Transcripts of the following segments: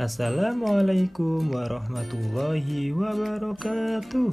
Assalamualaikum warahmatullahi wabarakatuh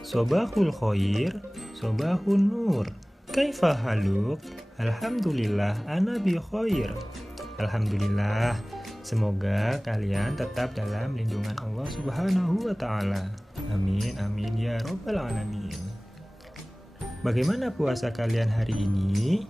Sobahul khair, sobahun nur Kaifa haluk? Alhamdulillah ana bi khair Alhamdulillah Semoga kalian tetap dalam lindungan Allah Subhanahu wa taala. Amin amin ya robbal alamin. Bagaimana puasa kalian hari ini?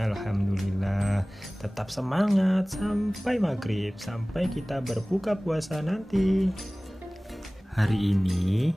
Alhamdulillah, tetap semangat sampai maghrib, sampai kita berbuka puasa nanti. Hari ini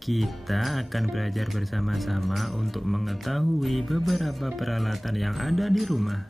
kita akan belajar bersama-sama untuk mengetahui beberapa peralatan yang ada di rumah.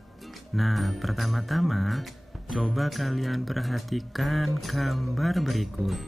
Nah, pertama-tama coba kalian perhatikan gambar berikut.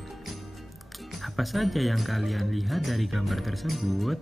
Apa saja yang kalian lihat dari gambar tersebut?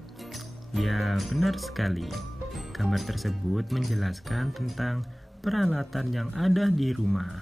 Ya, benar sekali. Gambar tersebut menjelaskan tentang peralatan yang ada di rumah.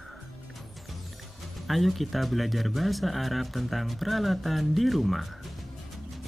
Ayo kita belajar bahasa Arab tentang peralatan di rumah.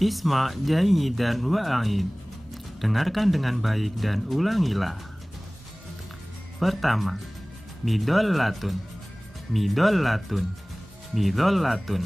Isma jayi dan wa'aid. Dengarkan dengan baik dan ulangilah. Pertama, midollatun. Midollatun. Midollatun.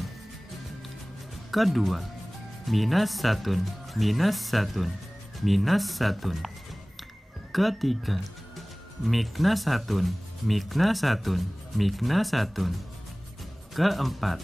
Kedua, minas satun. Minas satun. Minas satun. Ketiga, mikna satun, mikna satun, mikna satun. Keempat,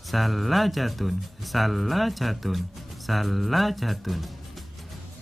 salajatun, salajatun, salajatun.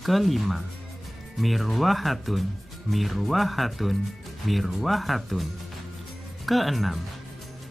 Kelima, mirwahatun, mirwahatun, mirwahatun. Keenam,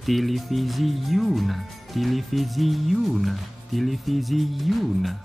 televisi yuna, televisi yuna, televisi yuna.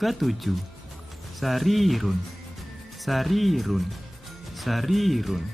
Ketujuh, sarirun, sarirun, sarirun.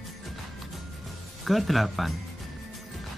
Kedelapan,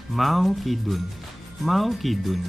mau kidun, mau kidun,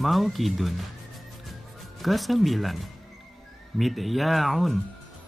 mau kidun. Kesembilan, midyaun,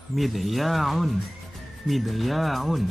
midyaun, midyaun.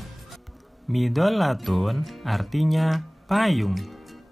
Midolatun artinya payung.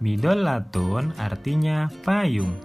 Midolatun artinya payung.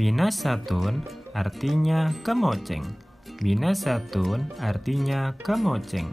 Minasatun artinya kemoceng. Minasatun artinya kemoceng.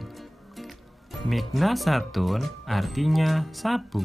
Miknasatun artinya sapu.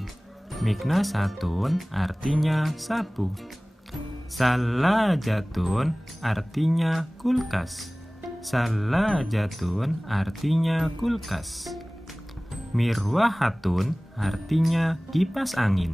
Miknasatun artinya sapu. Salajatun artinya kulkas. Salajatun artinya kulkas. Mirwahatun artinya kipas angin.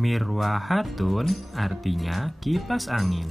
Mirwahatun artinya kipas angin.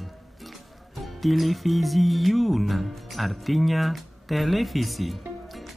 Televisiuna artinya televisi.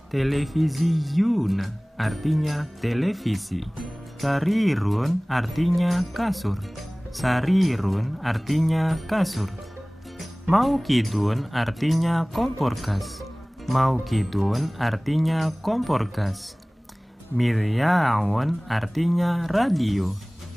Televisiuna artinya televisi. Sarirun artinya kasur. Sarirun artinya kasur. Maukidun artinya kompor gas. Maukidun artinya kompor gas. Miryaun artinya radio.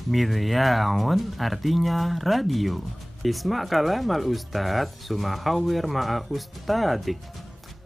Miryaun artinya radio. Isma kalam al ustad sumahawir ma'a ustadik.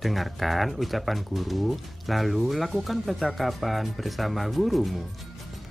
Dengarkan ucapan guru, lalu lakukan percakapan bersama gurumu.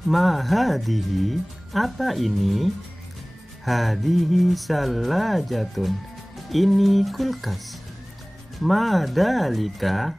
Mahadihi, apa ini? Hadihi salajatun. Ini kulkas. Madalika,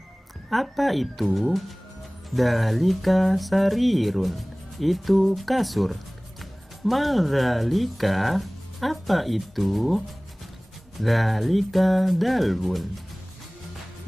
apa itu? Dalika sarirun. Itu kasur. Madalika, apa itu? Dalika dalbun.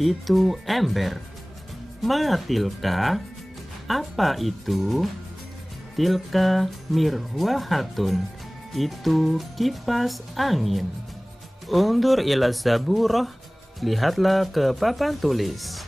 Itu ember. Matilka, apa itu? Tilka mirwahatun. Itu kipas angin. Undur ila zaburah, lihatlah ke papan tulis.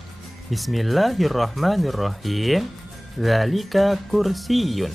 Bismillahirrahmanirrahim. Zalika kursiyun.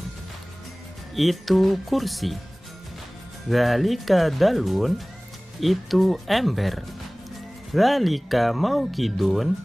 Itu kursi. Zalika dalun. Itu ember. Zalika maukidun.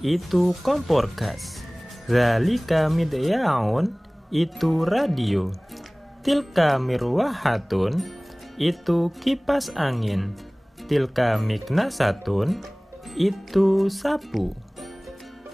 Itu kompor gas. Zalika midyaun. Itu radio. Tilka mirwahatun. Itu kipas angin. Tilka miknasatun. Itu sapu.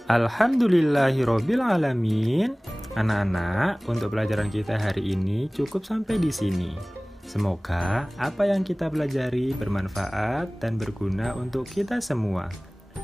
Alhamdulillahirabbil alamin. Anak-anak, untuk pelajaran kita hari ini cukup sampai di sini. Semoga apa yang kita pelajari bermanfaat dan berguna untuk kita semua.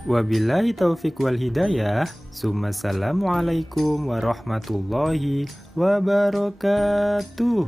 Wabillahi taufiq wal hidayah. Assalamualaikum warahmatullahi wabarakatuh.